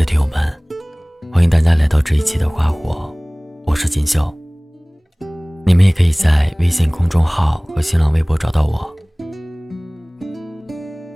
的听友们，欢迎大家来到这一期的花火，我是锦绣。你们也可以在微信公众号和新浪微博找到我。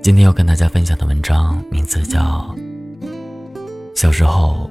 今天要跟大家分享的文章名字叫《小时候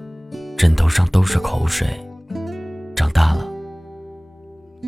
枕头上都是口水，长大了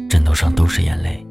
枕头上都是眼泪》。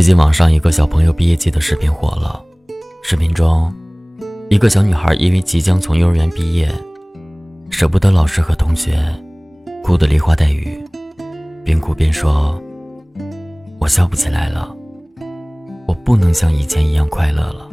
最近网上一个小朋友毕业季的视频火了，视频中，一个小女孩因为即将从幼儿园毕业，舍不得老师和同学，哭得梨花带雨，边哭边说：“我笑不起来了，我不能像以前一样快乐了。”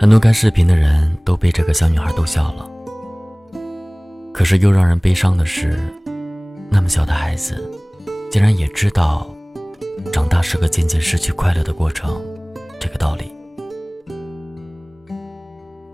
很多看视频的人都被这个小女孩逗笑了，可是又让人悲伤的是，那么小的孩子。竟然也知道，长大是个渐渐失去快乐的过程，这个道理。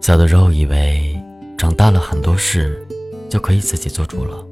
小的时候以为，长大了很多事就可以自己做主了，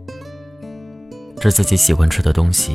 吃自己喜欢吃的东西，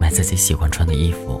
买自己喜欢穿的衣服，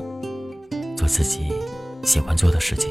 做自己喜欢做的事情。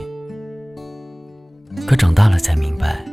可长大了才明白，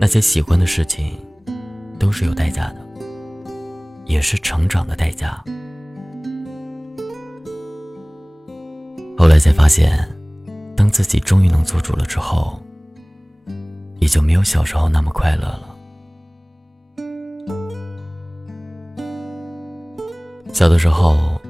那些喜欢的事情，都是有代价的，也是成长的代价。后来才发现，当自己终于能做主了之后，也就没有小时候那么快乐了。小的时候，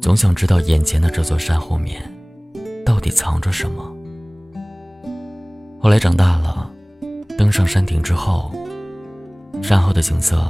总想知道眼前的这座山后面，到底藏着什么。后来长大了，登上山顶之后，山后的景色，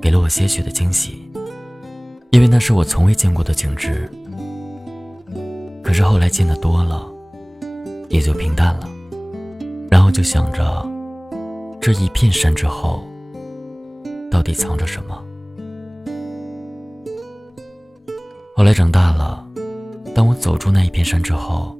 给了我些许的惊喜，因为那是我从未见过的景致。可是后来见的多了，也就平淡了。然后就想着，这一片山之后，到底藏着什么？后来长大了，当我走出那一片山之后，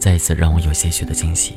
再一次让我有些许的惊喜，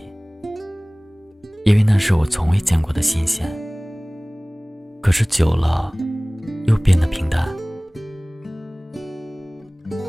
因为那是我从未见过的新鲜。可是久了，又变得平淡。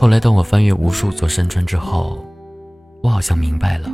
后来，当我翻越无数座山川之后，我好像明白了，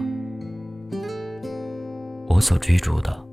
我所追逐的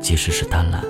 其实是贪婪。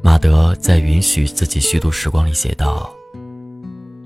马德在《允许自己虚度时光》里写道：“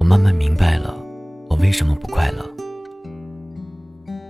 我慢慢明白了，我为什么不快乐，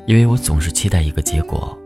因为我总是期待一个结果。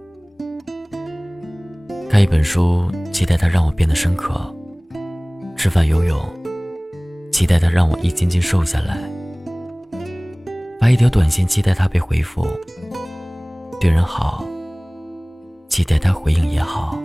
看一本书，期待它让我变得深刻；吃饭、游泳。”期待他让我一斤斤瘦下来，发一条短信，期待他被回复；对人好，期待他回应也好；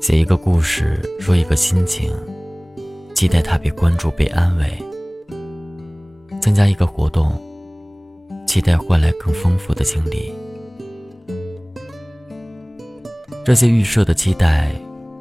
写一个故事，说一个心情，期待他被关注、被安慰；参加一个活动，期待换来更丰富的经历。这些预设的期待，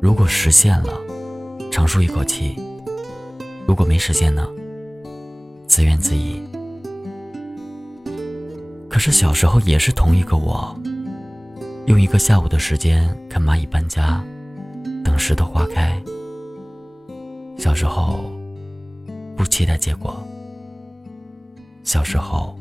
如果实现了。长舒一口气。如果没时间呢？自怨自艾。可是小时候也是同一个我，用一个下午的时间看蚂蚁搬家，等石头花开。小时候不期待结果，小时候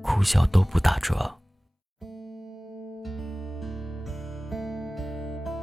哭笑都不打折。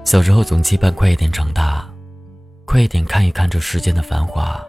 小时候总期盼快一点长大。快一点看一看这世间的繁华。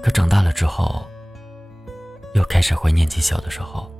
可长大了之后，又开始怀念起小的时候。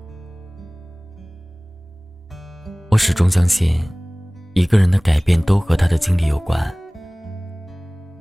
我始终相信，一个人的改变都和他的经历有关。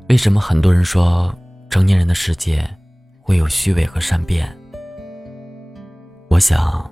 为什么很多人说成年人的世界会有虚伪和善变？我想，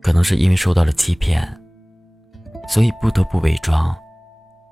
可能是因为受到了欺骗，所以不得不伪装，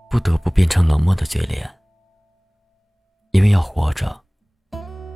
不得不变成冷漠的嘴脸。因为要活着，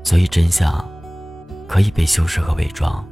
所以真相可以被修饰和伪装。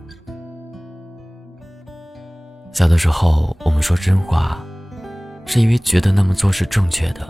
小的时候，我们说真话，是因为觉得那么做是正确的；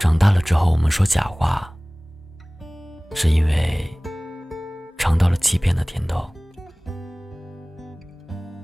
长大了之后，我们说假话，是因为尝到了欺骗的甜头。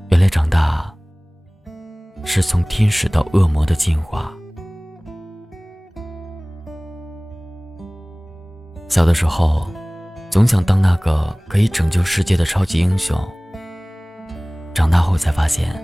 原来长大是从天使到恶魔的进化，小的时候，总想当那个可以拯救世界的超级英雄。长大后才发现，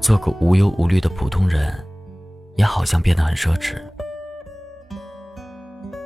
做个无忧无虑的普通人，也好像变得很奢侈。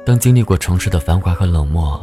当经历过城市的繁华和冷漠，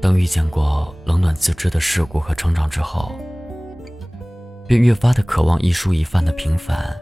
当遇见过冷暖自知的世故和成长之后，便越发的渴望一蔬一饭的平凡，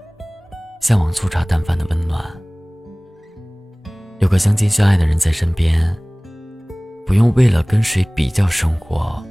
向往粗茶淡饭的温暖。有个相亲相爱的人在身边，不用为了跟谁比较生活，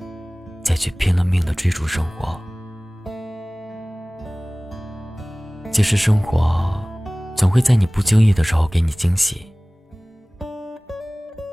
再去拼了命的追逐生活。其实生活总会在你不经意的时候给你惊喜。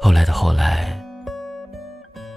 后来的后来，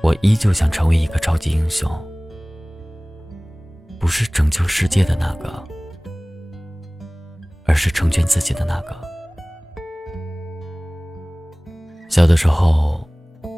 我依旧想成为一个超级英雄，不是拯救世界的那个，而是成全自己的那个。小的时候，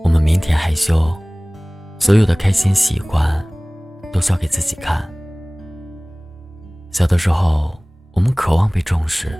我们腼腆害羞，所有的开心喜欢，都笑给自己看。小的时候，我们渴望被重视，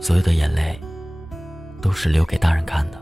所有的眼泪，都是留给大人看的。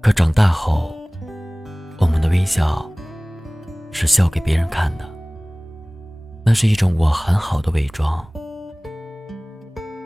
可长大后，我们的微笑，是笑给别人看的。那是一种我很好的伪装。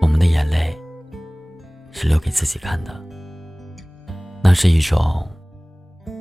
我们的眼泪。是留给自己看的，那是一种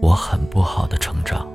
我很不好的成长。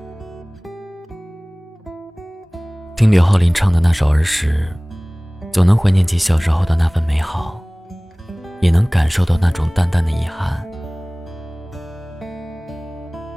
听刘浩林唱的那首《儿时》，总能怀念起小时候的那份美好，也能感受到那种淡淡的遗憾。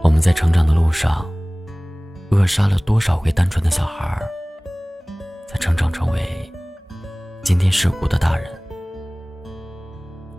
我们在成长的路上，扼杀了多少回单纯的小孩，在成长成为今天世故的大人。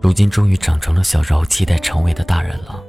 如今终于长成了小时候期待成为的大人了，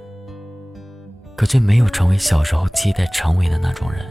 可却没有成为小时候期待成为的那种人。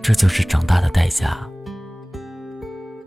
这就是长大的代价。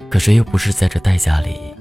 可谁又不是在这代价里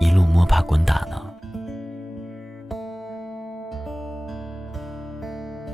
一路摸爬滚打呢？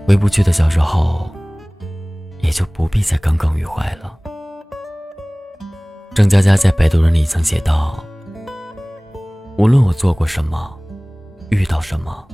回不去的小时候，也就不必再耿耿于怀了。郑佳佳在《摆渡人》里曾写道。无论我做过什么，遇到什么，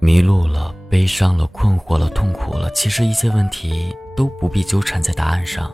迷路了、悲伤了、困惑了、痛苦了，其实一切问题都不必纠缠在答案上。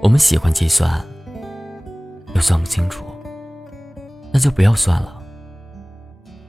我们喜欢计算，又算不清楚，那就不要算了。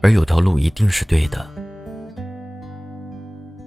而有条路一定是对的，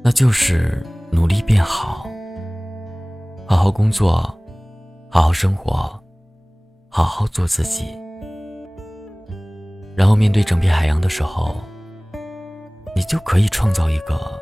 那就是努力变好，好好工作，好好生活，好好做自己。然后面对整片海洋的时候，你就可以创造一个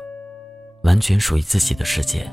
完全属于自己的世界。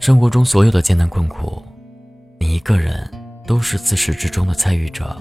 生活中所有的艰难困苦，你一个人都是自始至终的参与者。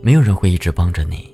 没有人会一直帮着你，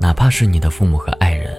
哪怕是你的父母和爱人，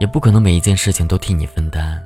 也不可能每一件事情都替你分担。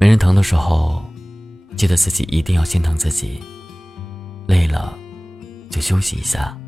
没人疼的时候。记得自己一定要心疼自己，累了就休息一下，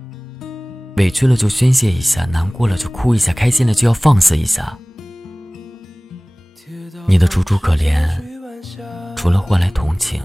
委屈了就宣泄一下，难过了就哭一下，开心了就要放肆一下。你的楚楚可怜，除了换来同情，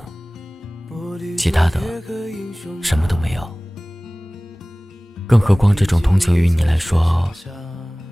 其他的什么都没有。更何况这种同情于你来说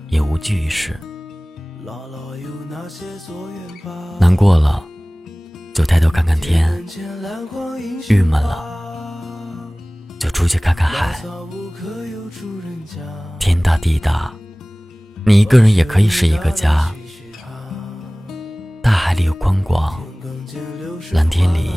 也无济于事。难过了。就抬头看看天，郁闷了，就出去看看海。天大地大，你一个人也可以是一个家。大海里有宽广，蓝天里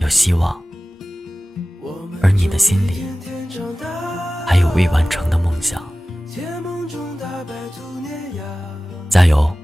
有希望，而你的心里还有未完成的梦想。加油，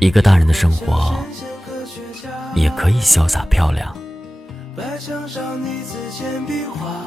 一个大人的生活。也可以潇洒漂亮。白墙上你字铅笔画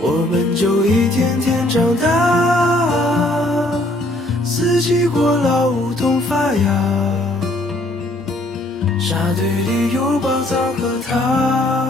我们就一天天长大四季过老梧桐发芽。沙堆里有宝藏和他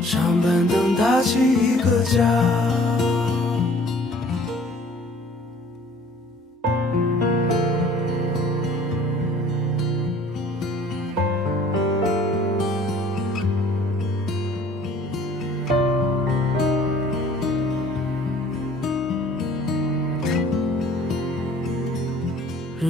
长板凳搭起一个家。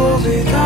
多伟大，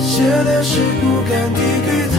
写的诗不敢递给他，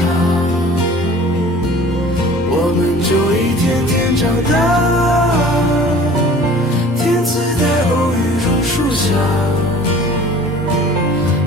我们就一天天长大。天自带偶遇榕树下，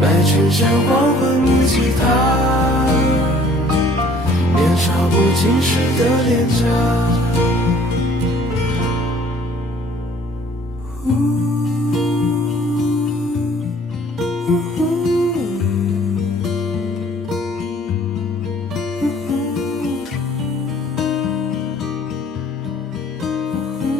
白衬衫黄昏木吉他，年少不经事的脸颊。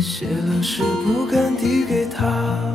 写了诗不敢递给他，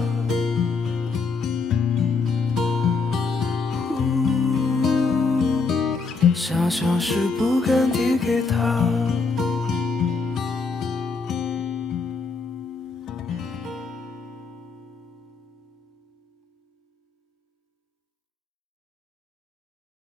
想想是不敢递给他。